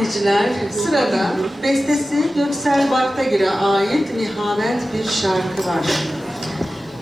izleyiciler, sırada bestesi Göksel Baktagir'e ait nihavent bir şarkı var.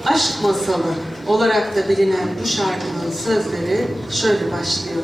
Aşk masalı olarak da bilinen bu şarkının sözleri şöyle başlıyor.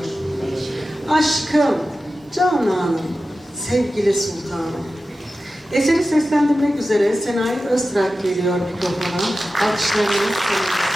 Aşkım, cananım, sevgili sultanım. Eseri seslendirmek üzere Senay Öztrak geliyor mikrofona. Alkışlarınız sonunda.